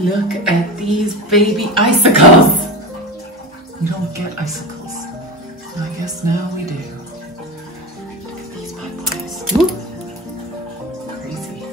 Look at these baby icicles. We don't get icicles. I guess now we do. Look at these bad boys. Ooh. Crazy.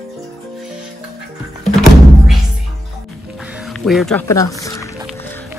Crazy. We're dropping off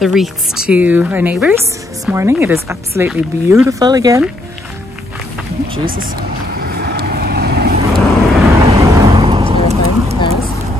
the wreaths to our neighbours this morning. It is absolutely beautiful again. Oh, Jesus.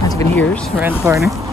Not even here, around the corner.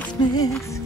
Christmas.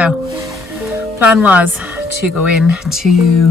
So, plan was to go in to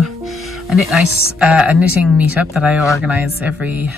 a knit night, uh, a knitting meetup that I organise every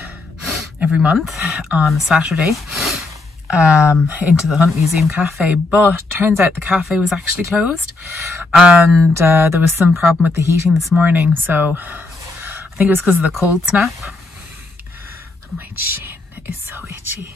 every month on Saturday um, into the Hunt Museum Cafe. But turns out the cafe was actually closed, and uh, there was some problem with the heating this morning. So I think it was because of the cold snap. My chin is so itchy.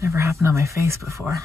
Never happened on my face before.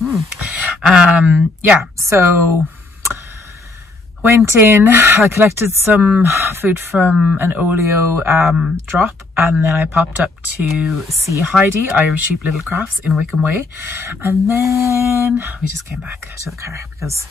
Mm. Um, yeah, so went in, I collected some food from an Olio um, drop and then I popped up to see Heidi, Irish Sheep Little Crafts in Wickham Way. And then we just came back to the car because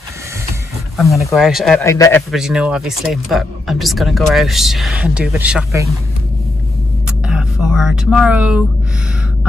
I'm going to go out. I, I let everybody know obviously, but I'm just going to go out and do a bit of shopping uh, for tomorrow.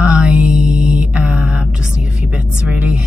I uh, just need a few bits really.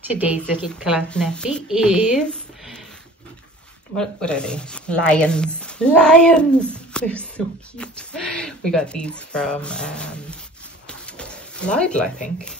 Today's little Calathnetti is what what are they? Lions. Lions! They're so cute. We got these from um Lidl, I think.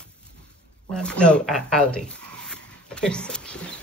No, uh, Aldi. They're so cute.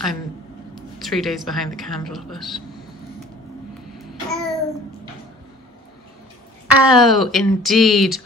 I'm three days behind the candle, but Oh, indeed.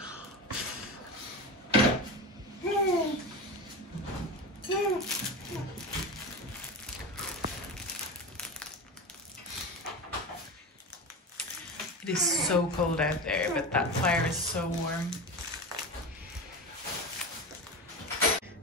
It is so cold out there, but that fire is so warm.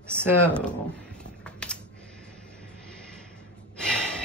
So,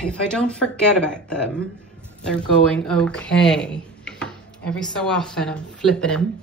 if I don't forget about them, they're going okay. Every so often I'm flipping him.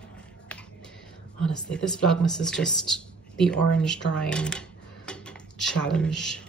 Honestly, this Vlogmas is just the orange drying challenge.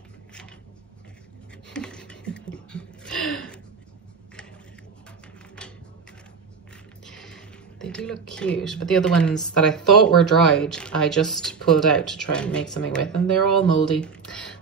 they do look cute, but the other ones that I thought were dried, I just pulled out to try and make something with, and they're all moldy.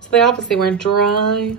So they obviously weren't dry.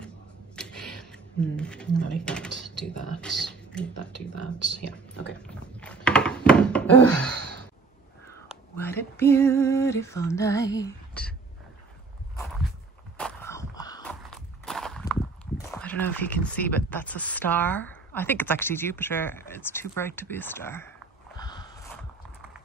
Hmm, that, do that, leave that, do that. Ugh. What a beautiful night. Oh, wow. I don't know if you can see, but that's a star. I think it's actually Jupiter. It's too bright to be a star.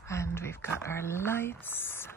And we've got our lights.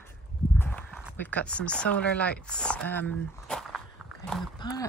We've got some solar lights um,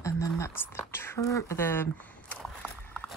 and then that's the the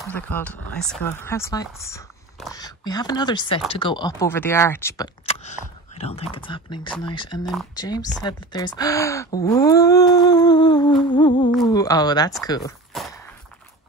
what's it called? Icicle house lights. We have another set to go up over the arch, but I don't think it's happening tonight. And then James said that there's Ooh, oh, that's cool.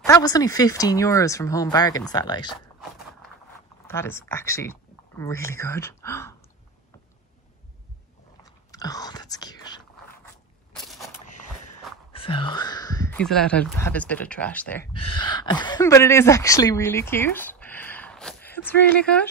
That was only 15 euros from Home Bargains, that light. That is actually really good. Oh, that's cute. So he's allowed to have his bit of trash there. but it is actually really cute. Really good.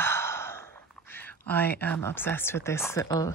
I am obsessed with this little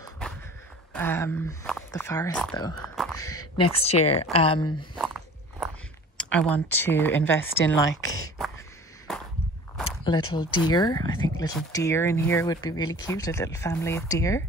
um the forest though. Next year, um I want to invest in like little deer. I think little deer in here would be really cute, a little family of deer.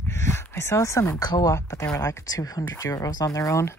I saw some in co-op, but they were like 200 euros on their own.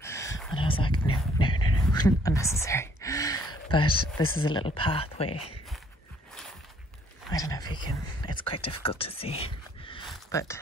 And I was like, no, no, no, no, unnecessary. But this is a little pathway. I don't know if you can, it's quite difficult to see. But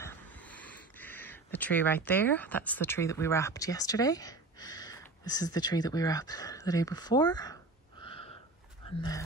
the tree right there, that's the tree that we wrapped yesterday. This is the tree that we wrapped the day before. And then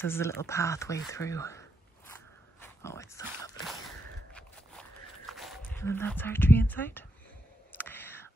there's a little pathway through. Oh, it's so lovely. And then that's our tree inside.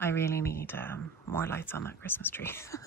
I really need um, more lights on that Christmas tree.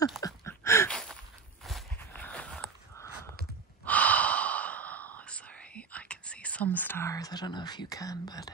Sorry, I can see some stars. I don't know if you can, but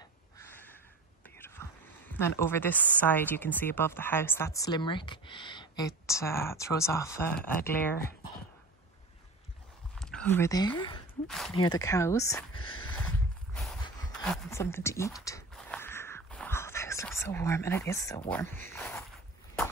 beautiful. Then over this side, you can see above the house, that's Limerick. It uh, throws off a, a glare over there. You can hear the cows having something to eat. Oh, the house looks so warm, and it is so warm. I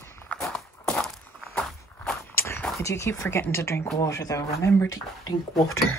do keep forgetting to drink water though. Remember to drink water,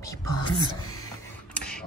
peoples.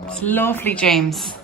It's lovely, James.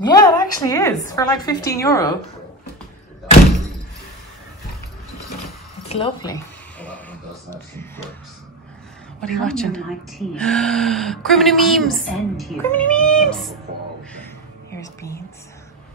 Yeah, it actually is for like 15 euro. It's lovely. What are you watching? Criminy memes! Criminy memes! Here's beans.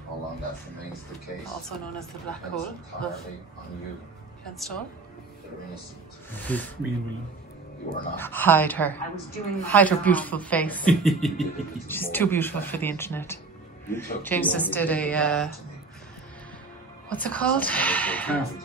How long that remains the case Also known as the black hole entirely on you. Me and. You are not. Hide her. I was doing Hide her beautiful face. She's too beautiful for the internet. James just did a, uh, that to me. What's it called?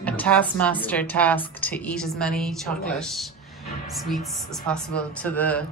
A taskmaster task to eat as many chocolate sweets as possible to the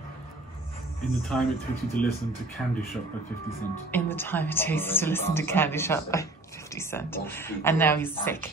In the time it takes you to listen to Candy Shop by 50 Cent. in the time it takes you to listen to Candy Shop by 50 Cent. And now he's sick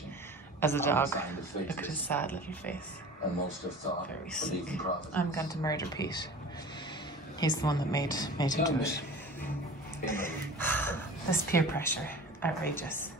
as a dog. designed to fake Look at his sad little face. And most have thought, Very sick. I'm going to murder Pete. He's the one that made made him do it. This peer pressure, outrageous.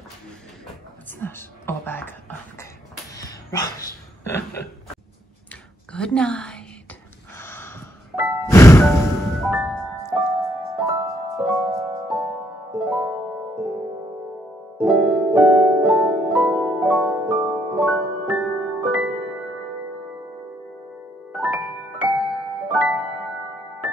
What's that? Oh, a bag. Oh, okay. Right. Good night.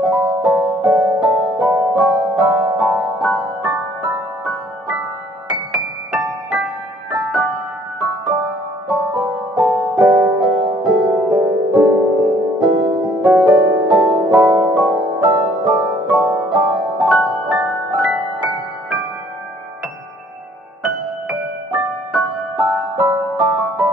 you